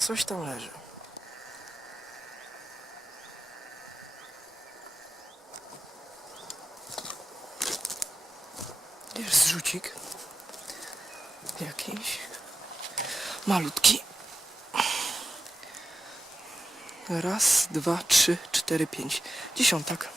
Coś tam leży. Jest zrzucik. Jakiś. Malutki. Raz, dwa, trzy, cztery, pięć. Dziesiątak.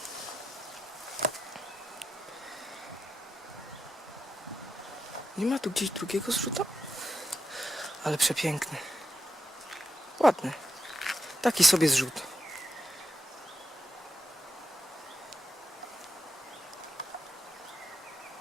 Nie ma tu gdzieś drugiego zrzuta? Ale przepiękny. Ładny. Taki sobie zrzut.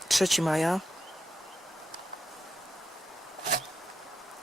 Trzeci maja.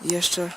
Jeszcze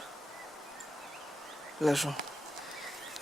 leżą.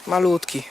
Malutki.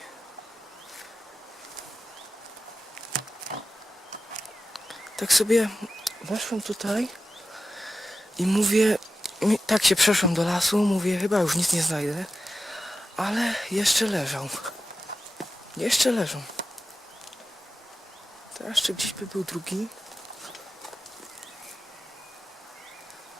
Tak sobie weszłem tutaj i mówię, tak się przeszłem do lasu, mówię, chyba już nic nie znajdę, ale jeszcze leżą. Jeszcze leżą. Teraz czy gdzieś by był drugi?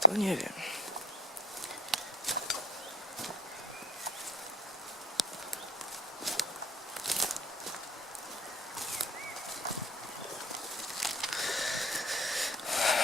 To nie wiem.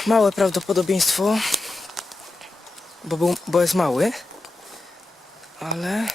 Małe prawdopodobieństwo, bo, był, bo jest mały, ale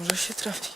może się trafi.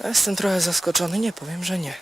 Ja Jestem trochę zaskoczony, nie powiem, że nie.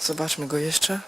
Zobaczmy go jeszcze.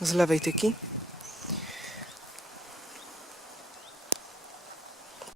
Z lewej tyki.